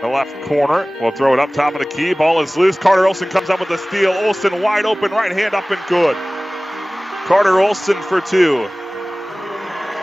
The left corner We'll throw it up top of the key. Ball is loose. Carter Olson comes up with the steal. Olson wide open, right hand up and good. Carter Olson for two.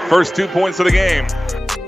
First two points of the game.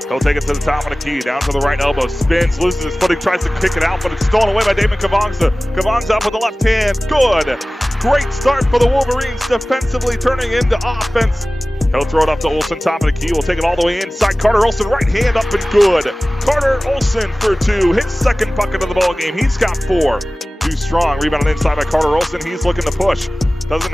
He'll take it to the top of the key, down to the right elbow, spins, loses his footing, tries to kick it out, but it's stolen away by Damon Kavongza. Kavongza up with the left hand, good. Great start for the Wolverines, defensively turning into offense. He'll throw it up to Olson, top of the key. We'll take it all the way inside. Carter Olson, right hand up and good. Carter Olson for two. His second bucket of the ball game. He's got four. Too strong. Rebound inside by Carter Olson. He's looking to push. Doesn't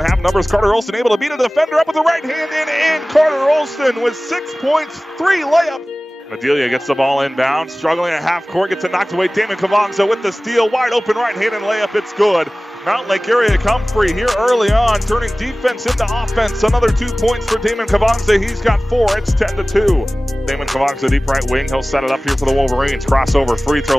have numbers. Carter Olson able to beat a defender up with the right hand in and Carter Olson with six points, three layups. Madelia gets the ball inbound, struggling at half court, gets it knocked away. Damon Kavongza with the steal, wide open right hand and layup. It's good. Mountain Lake area Comfrey here early on, turning defense into offense. Another two points for Damon Kavongza. He's got four. It's 10 to 2. Damon Kavongza, deep right wing. He'll set it up here for the Wolverines. Crossover, free throw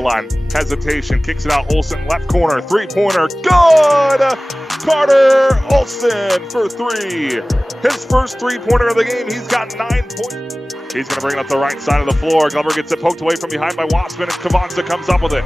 line. Hesitation, kicks it out. Olson, left corner, three pointer. Good! Carter Olson for three. His first three pointer of the game. He's got nine points. He's going to bring it up the right side of the floor. Glover gets it poked away from behind by Waspin, and Kavongza comes up with it.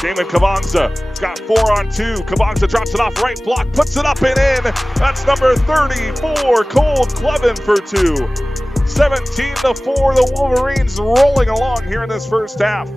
Damon Kavongza has got four on two. Kavongza drops it off right block, puts it up and in. That's number 34, Cole Clevin for two. 17 to 4, the Wolverines rolling along here in this first half.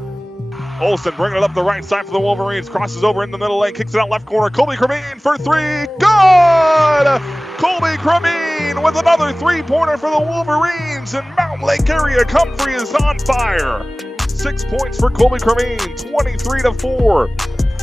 Olson bringing it up the right side for the Wolverines. Crosses over in the middle lane, kicks it out left corner. Colby Cremine for three. Good! Colby Cremine with another three pointer for the Wolverines. And Mountain Lake area Comfrey is on fire. Six points for Colby Cremine, 23 to 4.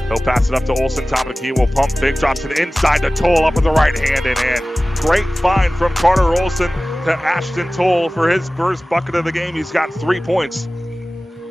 He'll pass it up to Olson, top of the key. Will pump fake, drops it inside the Toll up with the right hand and in. Great find from Carter Olson to Ashton Toll for his first bucket of the game. He's got three points.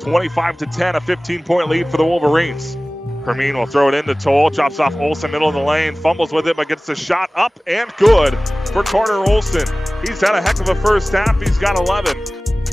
25 to 10, a 15 point lead for the Wolverines. Cremine will throw it into Toll, chops off Olson, middle of the lane, fumbles with it, but gets the shot up and good for Carter Olson. He's had a heck of a first half. He's got 11.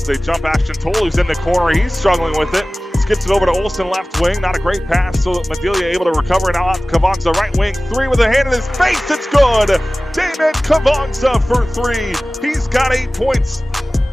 They jump Ashton Toll, who's in the corner. He's struggling with it. Skips it over to Olson, left wing. Not a great pass, so Madelia able to recover. Now off Kavongza, right wing. Three with a hand in his face. It's good. Damon Kavongza for three. He's got eight points.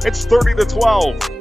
It's 30 to 12.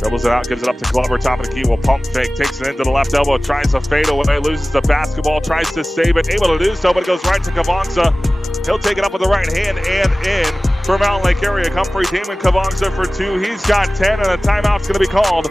Dribbles it out, gives it up to Glover, top of the key, will pump fake, takes it into the left elbow, tries to fade away, loses the basketball, tries to save it, able to do so, but it goes right to Kavongza. He'll take it up with the right hand and in for Mountain Lake area. Comfrey Damon Kavongza for two. He's got 10, and a timeout's going to be called.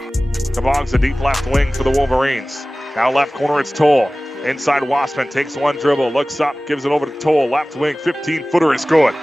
Kavongza deep left wing for the Wolverines. Now left corner, it's Toll. Inside Waspin takes one dribble, looks up, gives it over to Toll. Left wing, 15 footer is good.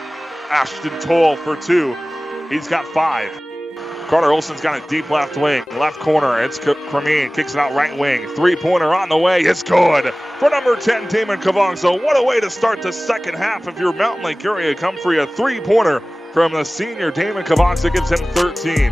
Ashton Toll for two. He's got five. Carter Olson's got a deep left wing. Left corner, it's Cremine. Kicks it out right wing. Three pointer on the way. It's good for number 10, Damon Kavongza. What a way to start the second half of your Mountain Lake area Comfrey. A three pointer from the senior Damon Kavongza gives him 13.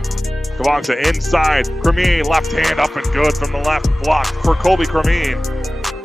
Kavongza inside. Cremine left hand up and good from the left block for Colby Cremine.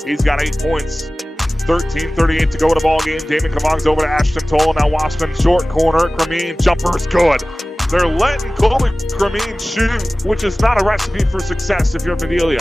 He's got eight points. 13-38 to go in the ball game. Damon Kavongza over to Ashton Toll. Now Waspin short corner. Cremine jumper's good. They're letting Colby Cremine shoot, which is not a recipe for success if you're Madelia.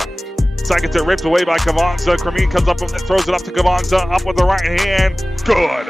Second it ripped away by Kavongza. Cremine comes up and throws it up to Kavongza. Up with the right hand. Good.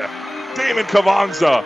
Damon Kavongza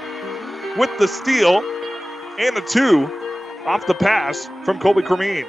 with the steal and the two off the pass from Colby Cremine.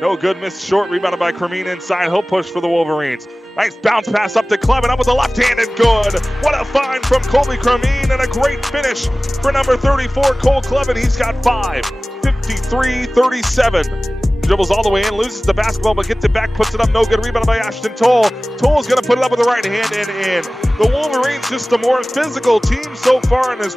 No good, missed short, rebounded by Cremine inside. He'll push for the Wolverines. Nice bounce pass up to Clevin, up with the left hand and good. What a find from Colby Cremine and a great finish for number 34, Cole Clevin. He's got five, 53 37 dribbles all the way in, loses the basketball, but gets it back, puts it up, no good. Rebound by Ashton Toll. Toll's going to put it up with the right hand and in. The Wolverines just a more physical team so far in this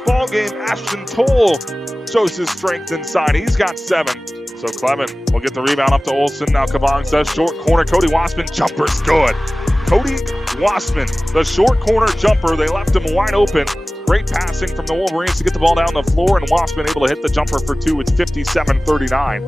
ball game. Ashton Toll shows his strength inside. He's got seven. So Clement will get the rebound up to Olson. Now says short corner. Cody Waspin jumper's good. Cody Waspin, the short corner jumper. They left him wide open. Great passing from the Wolverines to get the ball down the floor, and Waspin able to hit the jumper for two. It's 57 39.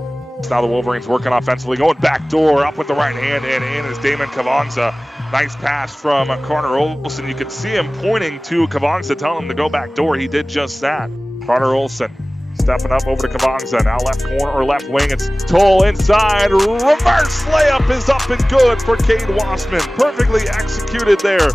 Now the Wolverines working offensively, going back door, up with the right hand, and in is Damon Kavongza. Nice pass from Carter Olson. You can see him pointing to Kavongza, telling him to go back door. He did just that. Carter Olson Stepping up over to Kavongza. Now left corner or left wing. It's Toll inside. Reverse layup is up and good for Cade Wassman. Perfectly executed there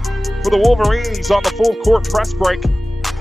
for the Wolverines on the full court press break.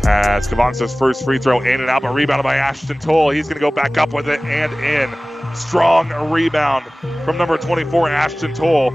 As Kavongza's first free throw in and out, but rebounded by Ashton Toll. He's going to go back up with it and in. Strong rebound from number 24, Ashton Toll.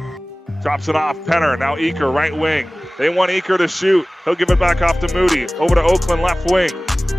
Drops it off. Penner. Now Eaker, right wing. They want Eaker to shoot. He'll give it back off to Moody. Over to Oakland, left wing.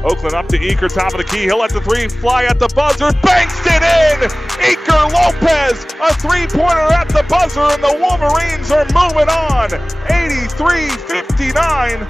Oakland up to Eaker, top of the key. He'll let the three fly at the buzzer. Banks it in! Eaker Lopez, a three pointer at the buzzer, and the Wolverines are moving on. 83 59.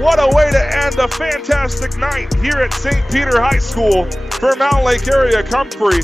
What a way to end a fantastic night here at St. Peter High School for Mountain Lake Area Comfrey.